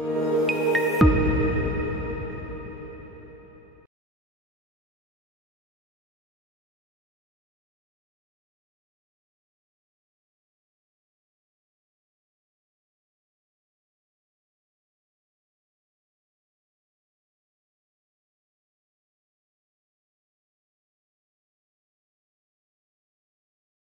you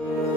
you